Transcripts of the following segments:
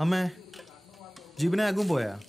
അമ്മേ ജീവനാകും പോയാ?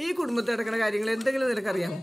ഈ കുടുംബത്തിൽ നടക്കുന്ന കാര്യങ്ങൾ എന്തെങ്കിലും നിനക്കറിയാമോ?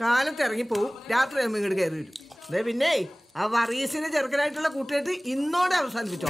കാലത്ത് ഇറങ്ങിപ്പോവും രാത്രി ആകുമ്പോൾ ഇങ്ങോട്ട് കയറി വരും. ദേ പിന്നെ ആ വറീസിന് ചെറുക്കനായിട്ടുള്ള കൂട്ടുകെട്ട് ഇന്നോടെ അവസാനിപ്പിച്ചോ.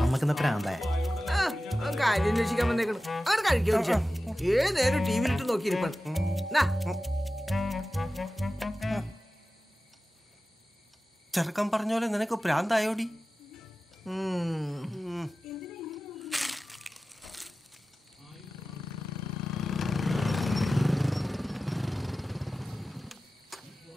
നമുക്ക് പ്രാന്തായ? കാര്യം അന്വേഷിക്കാൻ വന്നേക്കണം. അവിടെ കഴിക്കാൻ ഏത് നേരം ടി വിയിലിട്ട് നോക്കിയിരിപ്പാണ്. നാ. ചെറുക്കൻ പറഞ്ഞ പോലെ നിനക്ക് പ്രാന്തായോടി?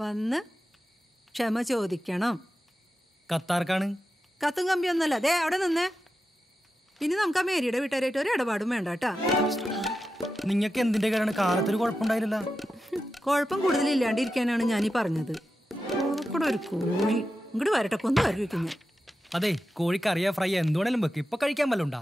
വന്ന് ക്ഷമ ചോദിക്കണം. കത്താർക്കാണ്? കത്തും കമ്പി ഒന്നല്ല അതെ അവിടെ നിന്നേ. ഇനി നമുക്ക് ആ മേരിയുടെ വീട്ടുകാരായിട്ട് ഒരു ഇടപാടും വേണ്ട കേട്ടാ. നിങ്ങൾക്ക് എന്തിന്റെ കാര്യമാണ് കാലത്തൊരു കുഴപ്പമുണ്ടായില്ല കുഴപ്പം കൂടുതലില്ലാണ്ടിരിക്കാനാണ് ഞാൻ ഈ പറഞ്ഞത്. കൂടെ ഒരു കോഴി. ഇങ്ങോട്ട് വരട്ടെ കൊന്നു വരവിക്കുന്നു അതെ അതെ കോഴിക്കറിയാ ഫ്രൈ. എന്തുവേണേലും വെക്ക്. ഇപ്പൊ കഴിക്കാൻ വല്ല ഉണ്ടാ?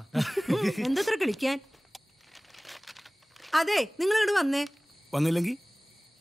എന്തത്ര കളിക്കാൻ? അതെ നിങ്ങൾ ഇങ്ങോട്ട് വന്നേ. വന്നില്ലെങ്കിൽ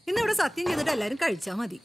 ഇന്ന് ഇവിടെ സത്യം ചെയ്തിട്ട് എല്ലാരും കഴിച്ചാ മതി.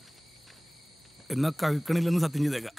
എന്നാ കഴിക്കണില്ലെന്ന് സത്യം ചെയ്തേക്കാം.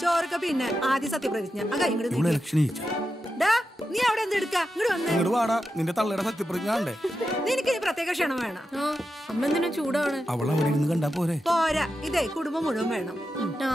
ചോറൊക്കെ പിന്നെ ആദ്യ സത്യപ്രതിജ്ഞ. നീ അവിടെ എന്ത് എടുക്കാ? ഇങ്ങോട്ട് വന്നേ. ഇങ്ങോട്ട് വാടാ നിന്റെ തള്ളയുടെ സത്യപ്രതിജ്ഞ നിനക്ക് ഈ പ്രത്യേക ക്ഷണം വേണം. അമ്മ എന്തിനാ ചൂടാണ് അവൾ അവിടെ ഇരുന്ന് കണ്ടാ പോരെ. പോരാ. ഇതേ കുടുംബം മുഴുവൻ വേണം. ഉം. ആ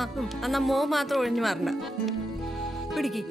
എന്നാ മോ മാത്രം ഒഴിഞ്ഞു മാറണ്ട പിടിക്ക്.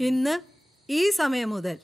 ഇന്ന് ഈ സമയം മുതൽ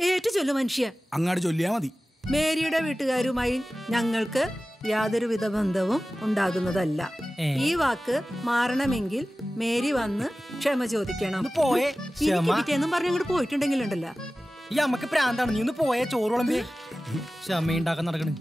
ഏറ്റു ചൊല്ലു മനുഷ്യ. അങ്ങാട് ചൊല്ലിയാ മതി. മേരിയുടെ വീട്ടുകാരുമായി ഞങ്ങൾക്ക് യാതൊരുവിധ ബന്ധവും ഉണ്ടാകുന്നതല്ല. ഈ വാക്ക് മാറണമെങ്കിൽ മേരി വന്ന് ക്ഷമ ചോദിക്കണം. പോയേ. പിറ്റേന്നും പറഞ്ഞ് അങ്ങോട്ട് പോയിട്ടുണ്ടെങ്കിലുണ്ടല്ലോ. ഈ അമ്മയ്ക്ക് പ്രാന്താണ്. നീ ഒന്ന് പോയേ ചോറ് വിളമ്പേ ക്ഷമ ഉണ്ടാക്കാൻ നടക്കണ്.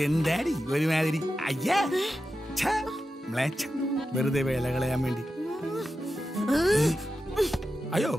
എന്താടി ഒരുമാതിരി. അയ്യാ. വെറുതെ വേല കളയാൻ വേണ്ടി അയ്യോ.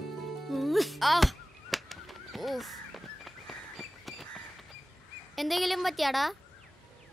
എന്തെങ്കിലും പറ്റിയാടാ?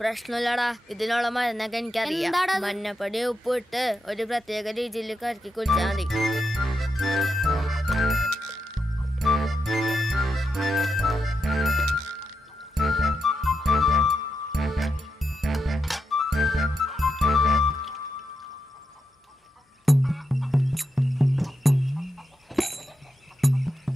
പ്രശ്നമില്ലടാ. ഇതിനുള്ള മരുന്നൊക്കെ എനിക്കറിയാം? മഞ്ഞപ്പൊടി ഉപ്പ് ഇട്ട് ഒരു പ്രത്യേക രീതിയിൽ കറക്കി കുടിച്ചാൽ മതി.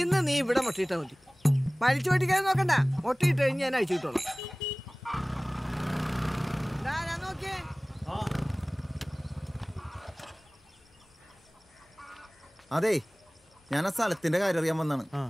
ഇന്ന് നീ ഇവിടെ മുട്ടിയിട്ടാ മതി. മരിച്ചു പൊട്ടിക്കാതെ നോക്കണ്ട. മുട്ടിയിട്ട് കഴിഞ്ഞ് ഞാൻ അയച്ചു കിട്ടോളാം നോക്കിയേ. അതെ ഞാൻ ആ സ്ഥലത്തിന്റെ കാര്യം അറിയാൻ വന്നാണ്. ആ.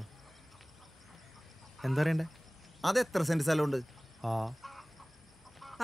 എന്താ അറിയണ്ടേ അത് എത്ര സെന്റ് സ്ഥലമുണ്ട്? ആ.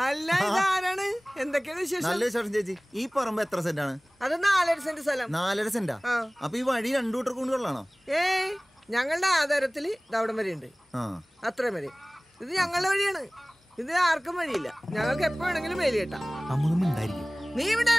അല്ല ഇതാരാണ്? എന്തൊക്കെയാണ് വിശേഷം? നല്ല വിശേഷം ചേച്ചി. ഈ പറമ്പ് എത്ര സെന്റ് ആണ് അത് നാലര സെന്റ് സ്ഥലം. നാലര സെന്റാ? ആ. അപ്പൊ ഈ വഴി രണ്ടു കൂട്ടർ കൊണ്ട് കൊള്ളാണോ ഏയ് ഞങ്ങളുടെ ആധാരത്തിൽ ദവിടം വരെ ഉണ്ട്. ആ. അത്രയും വരെ. ഇത് ഞങ്ങളുടെ വഴിയാണ്. ഇത് ആർക്കും വഴിയില്ല. ഞങ്ങൾക്ക് എപ്പോ വേണമെങ്കിലും വേലി കേട്ടാ. നീ ഇവിടെ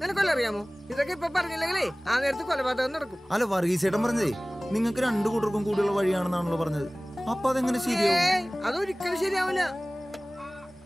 നിനക്കൊല്ലം അറിയാമോ? ഇതൊക്കെ ഇപ്പൊ പറഞ്ഞില്ലെങ്കിലേ ആ നേരത്ത് കൊലപാതകം നടക്കും. അല്ല വർഗീസേട്ടൻ പറഞ്ഞേ നിങ്ങൾക്ക് രണ്ടു കൂട്ടർക്കും കൂടിയുള്ള വഴിയാണെന്നാണല്ലോ പറഞ്ഞത്. അപ്പൊ അതെങ്ങനെ ശരിയാവും? അതൊരിക്കലും ശരിയാവില്ല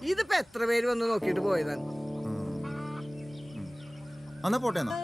ഇതിപ്പോ എത്ര പേര് വന്ന് നോക്കിയിട്ട് പോയതാണ്? എന്നാ പോട്ടെ എന്നാ.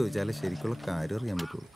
ചോദിച്ചാലേ ശരിക്കുള്ള കാര്യം അറിയാൻ പറ്റുള്ളൂ.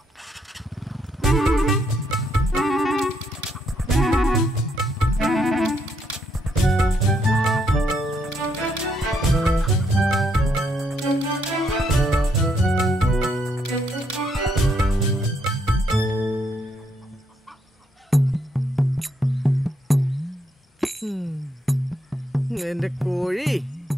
എന്റെ കോഴി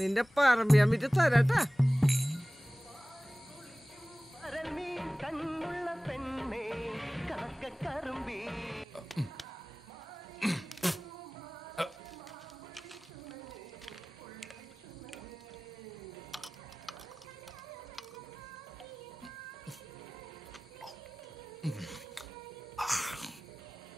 നിന്റെ പറമ്പിയാൻ വിറ്റ് തരാട്ടാ.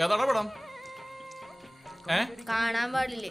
ഏതാടാ പടം ഏ കാണാൻ പാടില്ലേ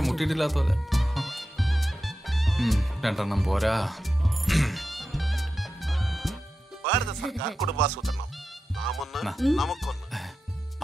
മുട്ടിയിട്ടില്ലാത്ത പോലെ രണ്ടെണ്ണം പോരാ. ഭാരത സർക്കാർ കുടുംബാസൂത്രണം. നാം. ഒന്ന് നമുക്കൊന്ന്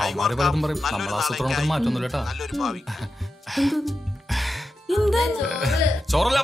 അവന്മാര് പലതും പറയും. നമ്മൾ ആസൂത്രണത്തിന് മാറ്റൊന്നുമില്ല കേട്ടാ. നല്ലൊരു ഭാവി. എന്താ ചോറല്ല.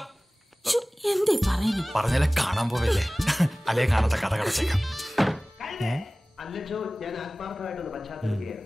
ശ്ശോ, എന്തേ പറയുന്നു? പറഞ്ഞാലേ കാണാൻ പോവില്ലേ? അല്ലേ കാണാത്ത കഥ കടച്ചേക്കാം.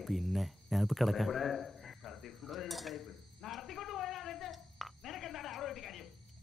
പിന്നെ ഞാനിപ്പോ കിടക്കാം.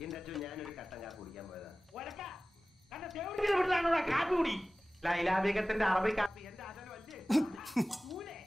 അച്ഛൻ ഞാനൊരു കട്ടൻ കാപ്പി കുടിക്കാൻ പോയതാണ്. കാപ്പി കുടി? ലൈലാബേഗത്തിന്റെ അറബി കാപ്പി. എന്റെ അച്ഛനല്ലേ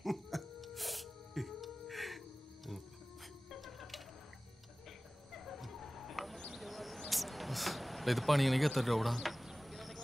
ഇത് പണിയണെങ്കിൽ എത്ര രൂപ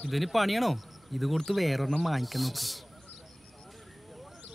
ഇതിന് പണിയാണോ? ഇത് കൊടുത്ത് വേറൊരെണ്ണം വാങ്ങിക്കാൻ നോക്ക്.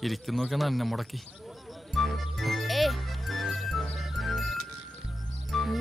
ഇരിക്കുന്നൊക്കെ നന്നെ മുടക്കി.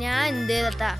ഞാൻ എന്ത് ചെയ്തട്ടാ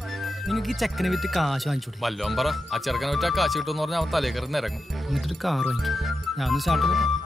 നിങ്ങൾക്ക് ഈ ചെക്കനെ വിറ്റ് കാശ് വാങ്ങിച്ചൂടെ വല്ലോം പറ. ആ ചെറുക്കനെ വിറ്റാ കാശ് കിട്ടുമെന്ന് പറഞ്ഞാൽ അവൻ തലേ കയറി ഇറങ്ങും എന്നിട്ടൊരു കാർ വാങ്ങിക്കും. ഞാൻ ഒന്ന് സ്റ്റാർട്ട് ചെയ്തോട്ടെ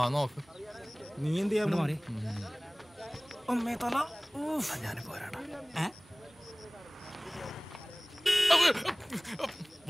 ആ നോക്ക്. നീ എന്ത് ചെയ്യാൻ മാറി. അമ്മേ തല. ഞാൻ പോരാടാ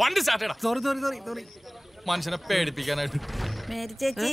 വണ്ടി സ്റ്റാർട്ട് ചെയ്യടാ. സോറി സോറി സോറി സോറി മനുഷ്യനെ പേടിപ്പിക്കാനായിട്ട്. മേരി ചേച്ചി.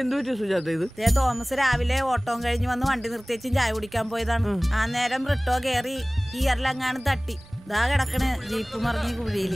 എന്തു പറ്റി സുജാത ഇത്? ദേ തോമസ് രാവിലെ ഓട്ടവും കഴിഞ്ഞ് വന്ന് വണ്ടി നിർത്തിയച്ചും ചായ കുടിക്കാൻ പോയതാണ്. ആ നേരം റിട്ടോ കയറി ഗിയറിലെങ്ങാനും തട്ടി. ഇതാ കിടക്കണ് ജീപ്പ് മറിഞ്ഞ് കുഴിയിൽ.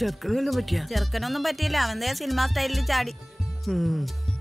ചെറുക്കനും പറ്റിയ? ചെറുക്കനൊന്നും പറ്റിയില്ല. അവന്റെ ദേ സിനിമ സ്റ്റൈലിൽ ചാടി.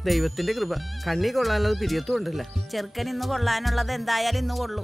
ദൈവത്തിന്റെ കൃപ. കണ്ണി കൊള്ളാനുള്ളത് പിരിയത്തും ഉണ്ടല്ല? ചെറുക്കൻ ഇന്ന് കൊള്ളാനുള്ളത് എന്തായാലും ഇന്ന് കൊള്ളു.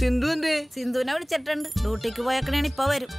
സിന്ധു എന്തേ? സിന്ധുവിനെ വിളിച്ചിട്ടുണ്ട്. ഡ്യൂട്ടിക്ക് പോയേക്കണേണ് ഇപ്പൊ വരും.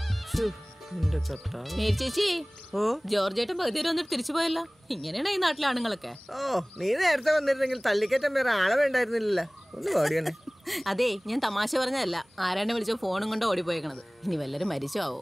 മേരി ചേച്ചി ഓ? ജോർജേട്ടൻ പകുതി വരെ വന്നിട്ട് തിരിച്ചു പോയല്ല. ഇങ്ങനെയാണ് ഈ നാട്ടിലെ ആണുങ്ങളൊക്കെ. ഓ നീ നേരത്തെ വന്നിരുന്നെങ്കിൽ തല്ലിക്കറ്റം വേറെ ആളെ വേണ്ടായിരുന്നില്ല ഒന്ന് പാടിയണേ അതെ ഞാൻ തമാശ പറഞ്ഞതല്ല. ആരാണ്ട് വിളിച്ച ഫോണും കൊണ്ട് ഓടിപ്പോയേക്കണത്. ഇനി വല്ലരും മരിച്ചോ ആവോ?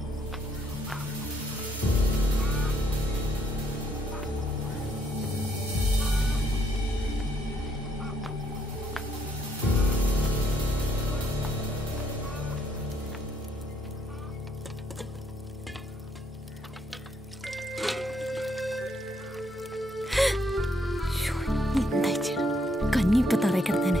കഞ്ഞി ഇപ്പൊ തറയിൽ കിടന്നേനെ.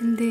എന്തേ?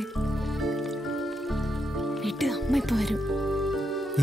വീട്ടിൽ അമ്മ ഇപ്പൊ വരും.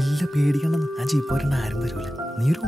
ഇല്ല പേടിക്കണ്ടെന്ന് ഞാൻ ചീപ്പോരണ്ട ആരും വരൂല. നീ ഒരു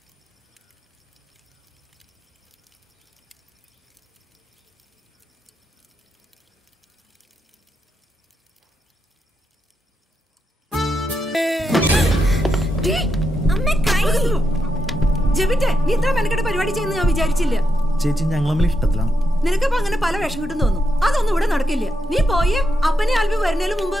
നീ ഇത്ര മെനക്കെട്ട് പരിപാടി ചെയ്യുന്ന ഞാൻ വിചാരിച്ചില്ല. ചേച്ചി ഞങ്ങൾ തമ്മിൽ ഇഷ്ടത്തിലാണ്. നിനക്കിപ്പോ അങ്ങനെ പല വേഷം കിട്ടും തോന്നും അതൊന്നും ഇവിടെ നടക്കില്ല. നീ പോയേ അപ്പനെ ആൽബി വരുന്നതിന് മുമ്പ്.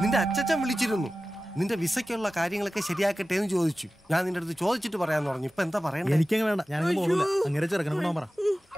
നിന്റെ അച്ചച്ചൻ വിളിച്ചിരുന്നു. നിന്റെ വിസയ്ക്കുള്ള കാര്യങ്ങളൊക്കെ ശരിയാക്കട്ടെ എന്ന് ചോദിച്ചു. ഞാൻ നിന്റെ അടുത്ത് ചോദിച്ചിട്ട് പറയാന്ന് പറഞ്ഞു. ഇപ്പൊ എന്താ പറയണ്ടേ? എനിക്കങ്ങ് വേണ്ട. ഞാനങ്ങ് പോകില്ല അങ്ങനെ ചെറുക്കനെ കൊണ്ടുപോകാൻ പറ.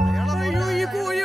അയ്യോ ഈ കോഴി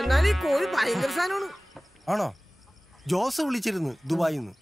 എന്നാൽ ഈ ഭയങ്കര സാധനമാണ്. ആണോ? ജോസ് വിളിച്ചിരുന്നു ദുബായിന്ന്.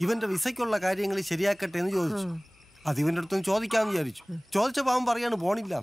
ഇവന്റെ വിസയ്ക്കുള്ള കാര്യങ്ങൾ ശരിയാക്കട്ടെ എന്ന് ചോദിച്ചു. അത് ഇവന്റെ അടുത്തൊന്ന് ചോദിക്കാന്ന് വിചാരിച്ചു. ചോദിച്ച പാവം പറയാണ് പോണില്ല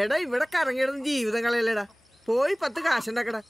എടാ ഇവിടെ കറങ്ങിയിടുന്ന ജീവിതം കളയല്ലേടാ പോയി പത്ത് കാശുണ്ടാക്കടാ.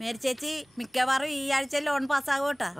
മേരി ചേച്ചി മിക്കവാറും ഈ ആഴ്ച ലോൺ പാസ്സാകോട്ടാ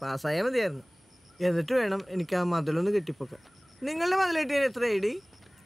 പാസ്സായാൽ മതിയായിരുന്നു. എന്നിട്ട് വേണം എനിക്ക് ആ മതിലൊന്ന് കെട്ടിപ്പോക്കാൻ. നിങ്ങളുടെ മതിൽ എത്ര ഐഡി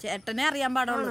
ചേട്ടനെ അറിയാൻ പാടുള്ളൂ.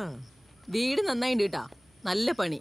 വീട് നന്നായിട്ടാ കേട്ടാ. നല്ല പണി.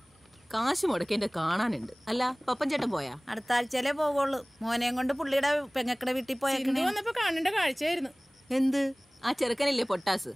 കാശ് മുടക്കേണ്ട കാണാനുണ്ട്. അല്ല പപ്പൻ ചേട്ടൻ പോയാ? അടുത്ത ആഴ്ചയിലേ പോകുള്ളൂ മോനെയും കൊണ്ട് പുള്ളിയുടെ പെങ്ങക്കടെ വീട്ടിൽ പോയേക്കണേ. വന്നപ്പോ കാണേണ്ട കാഴ്ചയായിരുന്നു. എന്ത്? ആ ചെറുക്കനില്ലേ പൊട്ടാസ്?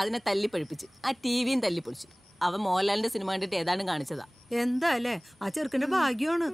അതിനെ തല്ലി തല്ലിപ്പഴിപ്പിച്ച് ആ ടി വിയും തല്ലിപ്പൊളിച്ചു. അവൻ മോഹൻലാലിന്റെ സിനിമ കണ്ടിട്ട് ഏതാണ്ട് കാണിച്ചതാ. എന്താ അല്ലേ? ആ ചെറുക്കന്റെ ഭാഗ്യമാണ്.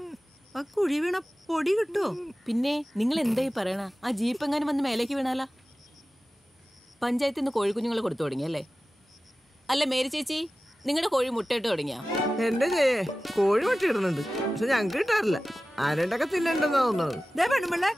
ആ കുഴി വീണ പൊടി കിട്ടുമോ പിന്നെ നിങ്ങൾ എന്തായി പറയണ? ആ ജീപ്പ് എങ്ങാനും വന്ന് മേലേക്ക് വീണാലാ? പഞ്ചായത്തിൽ നിന്ന് കോഴിക്കുഞ്ഞുങ്ങൾ കൊടുത്തു തുടങ്ങി അല്ലേ? അല്ല മേരി ചേച്ചി നിങ്ങളുടെ കോഴി മുട്ടയിട്ട് തുടങ്ങിയാ? എന്റെ ചെയ്യേ കോഴി മുട്ടയിടുന്നുണ്ട്. പക്ഷെ ഞങ്ങൾക്ക് കിട്ടാറില്ല. ആരണ്ടൊക്കെ തിന്നണ്ടെന്നാ തോന്നുന്നത്. ദേ പെണ്ണുമ്പിള്ളേ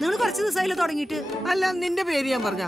നിങ്ങൾ കുറച്ച് ദിവസമായില്ല തുടങ്ങിയിട്ട്? അല്ല നിന്റെ പേര് ഞാൻ പറഞ്ഞ.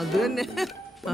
അത് തന്നെ.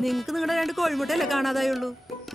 നിങ്ങക്ക് നിങ്ങളുടെ രണ്ട് കോഴിമുട്ടയല്ലേ കാണാതായുള്ളൂ?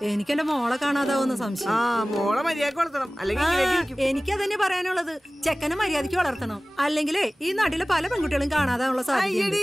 എനിക്ക് എന്റെ മോളെ കാണാതാവുന്ന സംശയം. ആ മോളെ മര്യാദയ്ക്ക് വളർത്തണം. അല്ലെങ്കിൽ എനിക്ക് അതന്നെ പറയാനുള്ളത്. ചെക്കനെ മര്യാദയ്ക്ക് വളർത്തണം. അല്ലെങ്കിലേ ഈ നാട്ടിലെ പല പെൺകുട്ടികളും കാണാതാനുള്ള സാധ്യത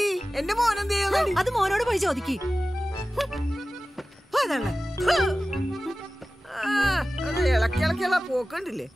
അത് മോനോട് പോയി ചോദിക്ക്. അതല്ലേ ആ, അത് ഇളക്കി ഇളക്കിയുള്ള പോക്കണ്ടില്ലേ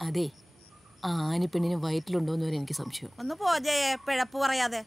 അതെ ആ ആനിപ്പെണ്ണിന് വയറ്റിലുണ്ടോന്ന് വരെ എനിക്ക് സംശയം. ഒന്ന് പോജയെ പിഴപ്പ് പറയാതെ.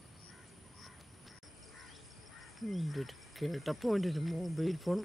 കേട്ടപ്പോ എന്റെ ഒരു മൊബൈൽ ഫോൺ.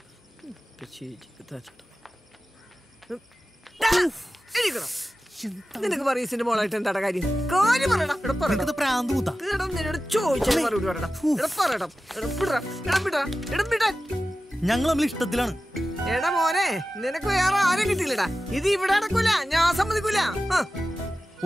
നിനക്ക് പറയസിന്റെ മോളായിട്ട് എന്താ കാര്യം? കാര്യം പറയടാ. എടാ പറയടാ. പ്രാന്ത് കൂത്താ എടാ നിന്നോട് ചോദിച്ചാൽ മറുപടി പറയടാ എടാ പറയടാ. എടാ വിടടാ. എടാ വിടാ. എടാ വിടാ. ഞങ്ങൾ തമ്മിൽ ഇഷ്ടത്തിലാണ്. എടാ മോനെ നിനക്ക് വേറെ ആരും കിട്ടിയില്ലടാ. ഇത് ഇവിടെ നടക്കൂല. ഞാൻ സമ്മതിക്കൂല.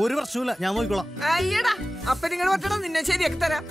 ഒരു പ്രശ്നമില്ല ഞാൻ നോക്കിക്കോളാം അയ്യടാ. അപ്പൊ നിങ്ങൾ പറ്റണം. നിന്നെ ശരിയാക്കി തരാം.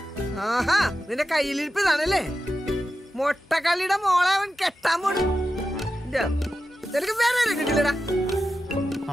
ആഹാ. നിന്റെ കയ്യിലിരിപ്പ് ഇതാണല്ലേ മൊട്ടക്കല്ലിയുടെ മോളെ അവൻ കെട്ടാൻ പോണു. നിനക്ക് വേറെ ആരും കിട്ടില്ലടാ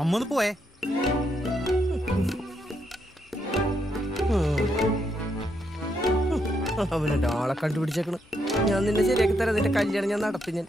അമ്മ പോയേ. അവനെന്റെ ആളെ കണ്ടുപിടിച്ചേക്കണം. ഞാൻ നിന്നെ ശരിയാക്കി തരാം. നിന്റെ കല്യാണം ഞാൻ നടത്തി ഞാൻ.